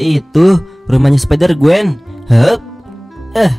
Itu rumahnya Spider Gwen. Hup. Eh.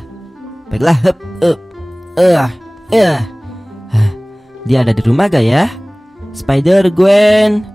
Baiklah, hup. Eh. Eh. Eh. Dia ada di rumah gak ya? Spider Gwen.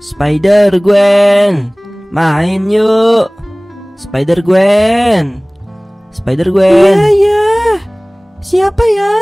Spider Gwen. Main yuk. Spider Gwen. Spider Gwen. Iya, ya. Siapa ya?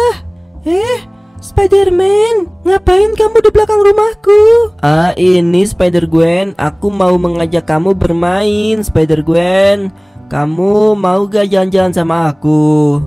Eh, Spider-Man, ngapain kamu di belakang rumahku? Ah, ini Spider Gwen. Aku mau mengajak kamu bermain, Spider Gwen. Kamu mau gak jalan-jalan sama aku?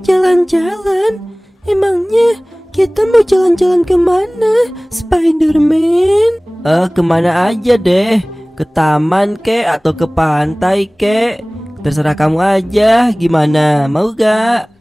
Jalan-jalan? Emangnya kita mau jalan-jalan ke mana, Spider-Man? Eh, ke mana aja deh? Ke taman kek atau ke pantai kek? Terserah kamu aja. Gimana? Mau gak?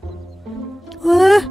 Wah,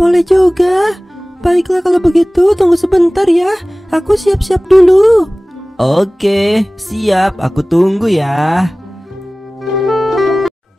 boleh juga. Baiklah kalau begitu, tunggu sebentar ya. Aku siap-siap dulu. Oke, siap. Aku tunggu ya.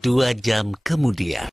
Dua jam kemudian.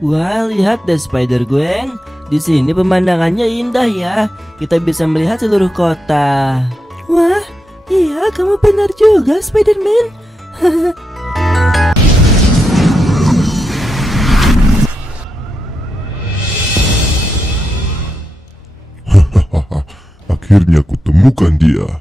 Wah, lihat deh Spider Gwen. Di sini pemandangannya indah ya. Kita bisa melihat seluruh kota. Wah, iya kamu benar juga, Spider-Man. Akhirnya kutemukan dia.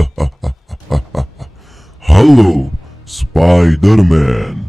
Halo, Spider-Man.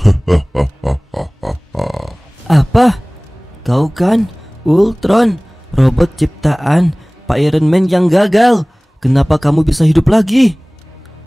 Apa? Kau kan Ultron, robot ciptaan Pak Iron Man yang gagal. Kenapa kamu bisa hidup lagi?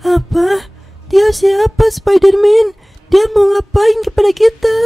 Apa? Dia siapa, Spider-Man? Dia mau ngapain kepada kita?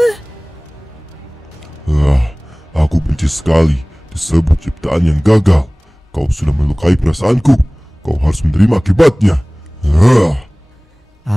Ah, aku benci sekali disebut ciptaan yang gagal. Kau sudah melukai perasaanku. Kau harus menerima akibatnya. Ah,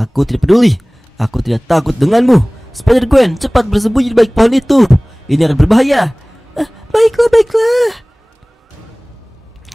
Aku tidak peduli. Aku tidak takut denganmu. Spider Gwen, cepat bersembunyi di balik pohon itu. Ini akan berbahaya. Ah, baiklah, baiklah.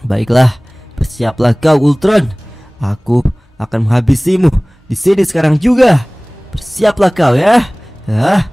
Baiklah, bersiaplah kau Ultron. Aku akan menghabisimu di sini sekarang juga. Bersiaplah kau ya. Ah,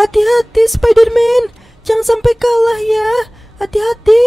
Hati-hati, Spider-Man. Jangan sampai kalah ya. Hati-hati.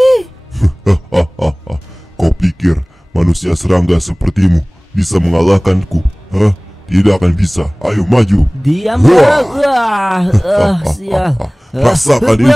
Kau pikir manusia serangga sepertimu bisa mengalahkanku? Hah? Tidak akan bisa. Ayo maju. diam Wah. Wah, ah, sial. Rasakan ini.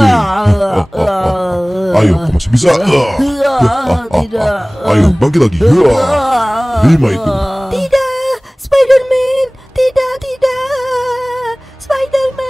Ayo, kau masih bisa. Ah, tidak. Ayo, bangkit lagi. Terima itu. Tidak, Spider-Man. Tidak, tidak. Spider-Man.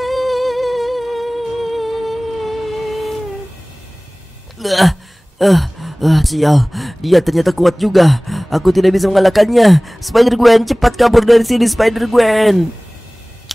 Ah, ah, ah, sial. Dia ternyata kuat juga. Aku tidak bisa mengalahkannya. Spider Gwen, cepat kabur dari sini, Spider Gwen.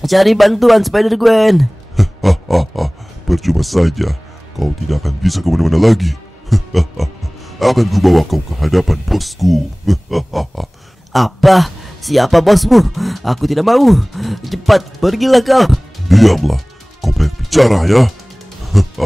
Cari bantuan, Spider Gwen. Hahaha, percuma saja. Kau tidak akan bisa ke mana-mana lagi. akan kubawa kau ke hadapan bosku. Apa? Siapa bosmu? Aku tidak mau. Cepat, pergilah kau. Diamlah. Kau banyak bicara ya.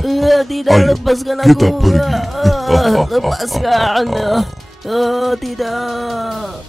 Eh, tidak Ayo, lepaskan aku. kita pergi. Ah, lepaskan. Oh, tidak.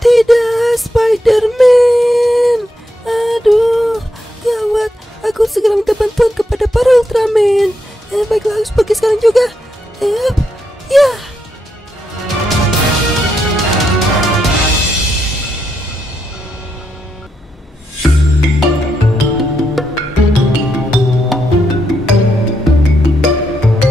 Tidak, Spider-Man.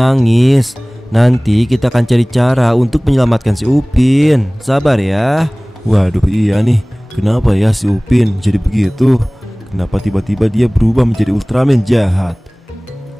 Menangis. Nanti kita akan cari cara untuk menyelamatkan si Upin. Sabar ya. Waduh iya nih, kenapa ya si Upin jadi begitu? Kenapa tiba-tiba dia berubah menjadi Ultraman jahat?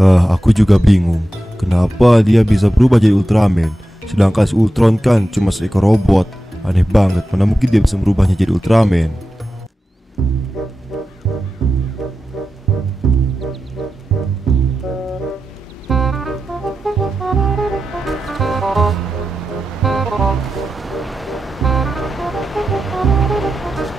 Ah, aku juga bingung. Kenapa dia bisa berubah jadi Ultraman? Sedangkan si Ultron kan cuma seekor robot. Aneh banget, mana mungkin dia bisa merubahnya jadi Ultraman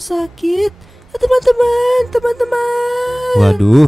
sakit. Teman-teman, teman-teman. Waduh,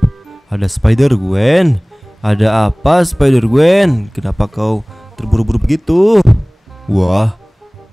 ada Spider Gwen Ada apa Spider Gwen? Kenapa kau terburu-buru begitu? Wah,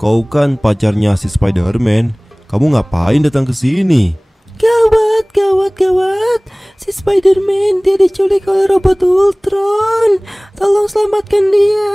kau kan pacarnya si Spider-Man Kamu ngapain datang ke sini? Gawat, gawat, gawat. Si Spider-Man dia diculik oleh robot Ultron. Tolong selamatkan dia.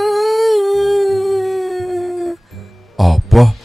Apa?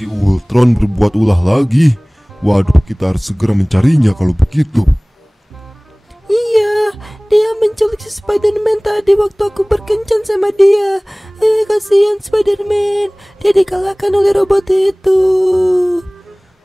Si Ultron berbuat ulah lagi? Waduh, kita harus segera mencarinya kalau begitu. Iya, dia menculik si Spider-Man tadi waktu aku berkencan sama dia. Eh, kasihan Spider-Man. Dia dikalahkan oleh robot itu.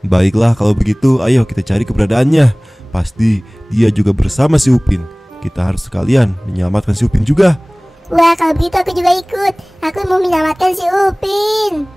Baiklah kalau begitu ayo kita cari keberadaannya Pasti dia juga bersama si Upin Kita harus sekalian menyelamatkan si Upin juga Wah, kalau begitu aku juga ikut. Aku mau menyelamatkan si Upin.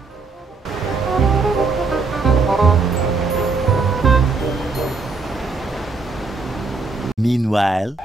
Meanwhile,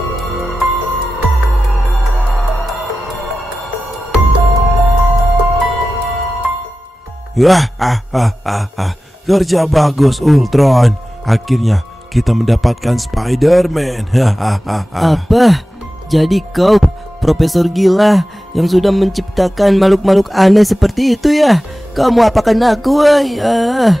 Wah, ah, ah, ah, ah. Kerja bagus Ultron. Akhirnya kita mendapatkan Spider-Man. Hahaha. Apa? Jadi kau Profesor gila yang sudah menciptakan makhluk-makhluk aneh seperti itu ya? Kamu apakan aku? Woi? Ah.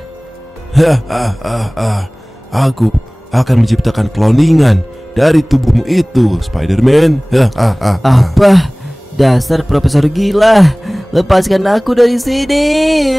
Hahaha. Aku akan menciptakan kloningan dari tubuhmu itu, Spider-Man. Apa? Dasar profesor gila. Lepaskan aku dari sini.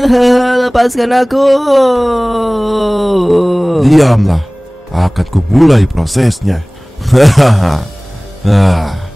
Lepaskan aku. Diamlah. Akan ku mulai prosesnya. Hahaha. Ah.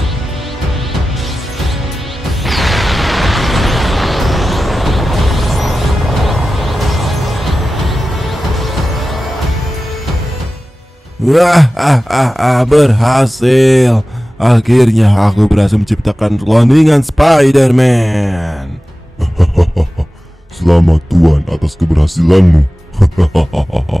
Wah, ah, ah, ah, berhasil. Akhirnya aku berhasil menciptakan kloningan Spider-Man. Selamat Tuan atas keberhasilanmu.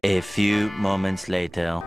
a few moments later.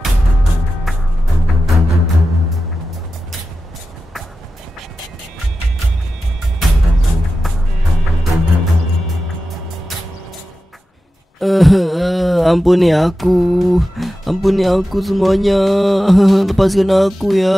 Eh, ampuni aku. Ampuni aku semuanya. Lepaskan aku ya.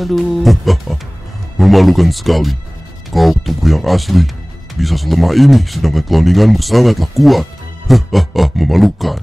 Aduh. Memalukan sekali. Kau tubuh yang asli. Bisa selemah ini sedangkan kloninganmu sangatlah kuat. Hahaha, memalukan.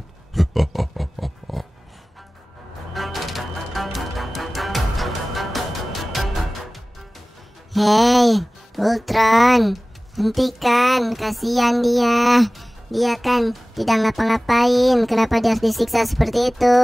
Hei, Ultron. Hentikan, kasihan dia. Dia kan tidak ngapa-ngapain. Kenapa dia harus disiksa seperti itu?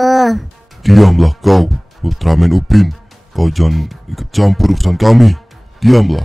Diamlah kau, Ultraman Upin. Kau jangan ikut campur urusan kami. Diamlah.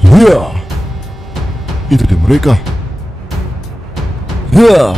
Ya, Itu dia mereka. ya,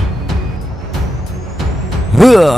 ya.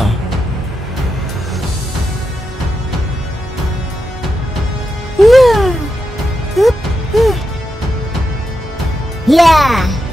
Ya.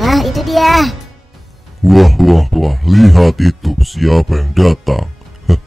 Nah, itu dia. Wah, wah, wah. Lihat itu siapa yang datang.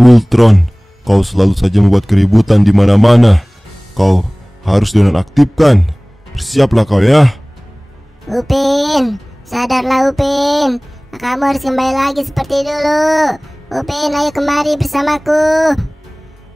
Ultron, kau selalu saja membuat keributan di mana-mana. Kau harus dinonaktifkan. Bersiaplah kau ya. Upin, sadarlah Upin. Kamu harus kembali lagi seperti dulu. Upin, ayo kemari bersamaku.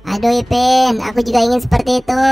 Aduh Ipin, aku juga ingin seperti itu.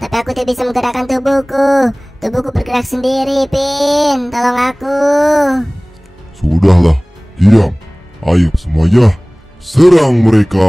Tapi aku tidak bisa menggerakkan tubuhku. Tubuhku bergerak sendiri, Ipin. Tolong aku. Sudahlah, diam. Ayo semuanya, serang mereka.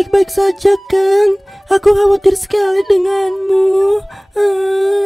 Baik-baik saja kan? Aku khawatir sekali denganmu. Ah.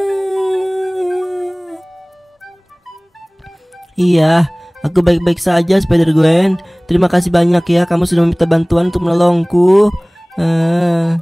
Iya, aku baik-baik saja Spider Gwen. Terima kasih banyak ya kamu sudah meminta bantuan untuk menolongku. Ah.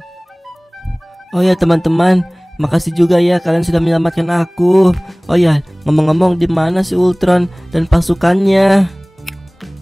Oh ya teman-teman, makasih juga ya kalian sudah menyelamatkan aku. Oh ya, ngomong-ngomong di mana si Ultron dan pasukannya?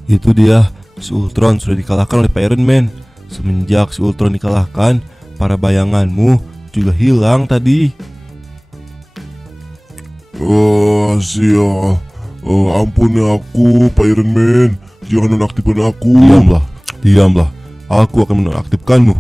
Itu dia, si Ultron sudah dikalahkan oleh Pak Iron Man. Semenjak si Ultron dikalahkan, para bayanganmu juga hilang tadi. Oh, sial. Oh, ampuni aku, Pak Iron Man. Jangan nonaktifkan aku. Diamlah, diamlah. Aku akan menonaktifkanmu.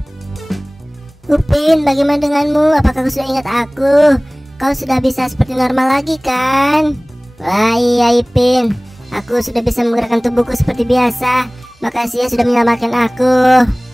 Upin, bagaimana denganmu? Apakah kau sudah ingat aku? Kau sudah bisa seperti normal lagi kan? Wah iya Ipin, aku sudah bisa menggerakkan tubuhku seperti biasa. Makasih ya sudah menyelamatkan aku.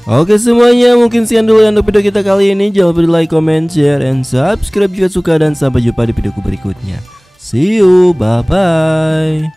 Oke semuanya, mungkin sekian dulu untuk video kita kali ini. Jangan lupa di like, comment, share, and subscribe jika suka dan sampai jumpa di videoku berikutnya. See you, bye bye.